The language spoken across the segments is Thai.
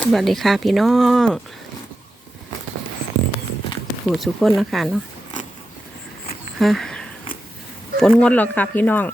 สวัสดีค่ะพี่น้องผู้สุขคนนะคะเนาะค่ะฝนงดแล้วค่ะพี่น้อง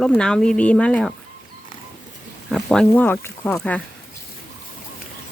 ลมหนาววีวีมาแล้วปล่อยงัวออกจากคอค่ะ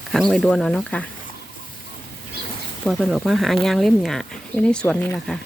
ขังไว้โดนเอาเนาะค่ะปล่อยเป็นออกมาหายางเล่มหยาอยู่ในสวนนี่แหละค่ะ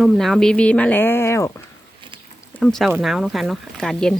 ลมหนาวบีบีมาแล้วน้ำเสาหนาวนะคะเนาะอากาศเย็น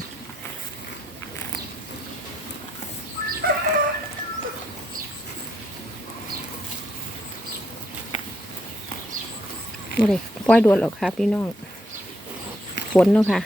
ไม่ได้ปล่อยด่วนหรอกค่ะพี่น้อง ฝนเนาะค่ะ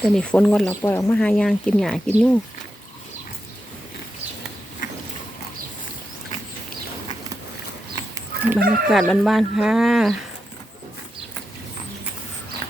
ตอนนี้ฝนงดเราปล่อยออกมาหายางกินหญ้ากินยู่บรรยากาศบ้านๆค่ะ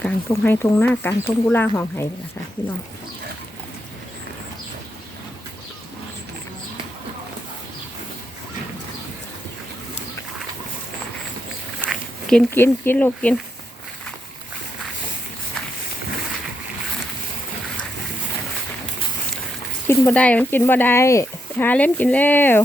กางทุ่งไฮทุ่งหน้ากางทุ่งกุลาห้องไห้นะคะพี่น้องกินกินกินลูกกินกินบ่ได้มันกินบ่ได้หาเล่นกินแล้ว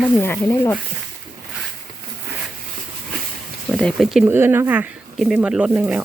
มันหงายในรถบ่ได้ไปกินมื้ออื่นเนาะค่ะ กินไปหมดรถหนึ่งแล้ว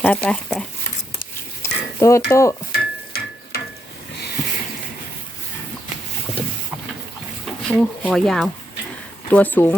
ไปไปไปโตโตโอ้หอยาว ตัวสูง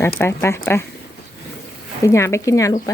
ไปไปไปไปกินยาไปกินยาลูกไป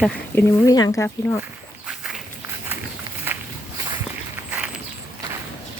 ค่ะอยู่ในมือยังค่ะพี่น้อง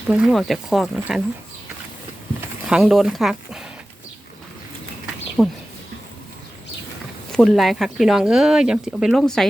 เบิ้งหัวจากคอกนะคะเนาะขังโดนคักฝุ่น ฝุ่นหลายคักพี่น้องเอ้ยยังสิเอาไปลงใส่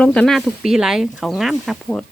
ลงแต่หน้าทุกปีหลายเขางามครับโพด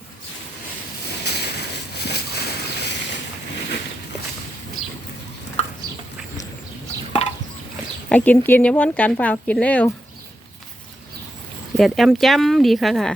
ไปกินกินอย่าพ้นกันเปล่ากินเร็วเด็ดแอมจ้ำดีค่ะค่ะ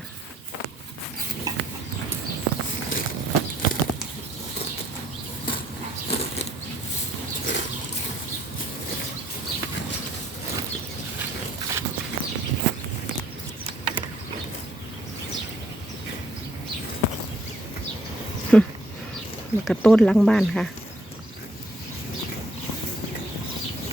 มันกระต้นหลังบ้านค่ะ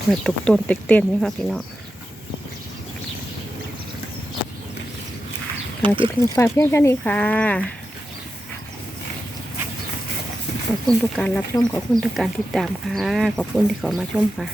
เปิดตุกต้นเต็กเต้นนี่ค่ะพี่น้องค่ะที่เพียงฝากเพียงแค่นี้ค่ะ ขอบคุณทุกการรับชม ขอบคุณทุกการติดตามค่ะ ขอบคุณที่เข้ามาชมค่ะ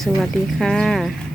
สวัสดีค่ะ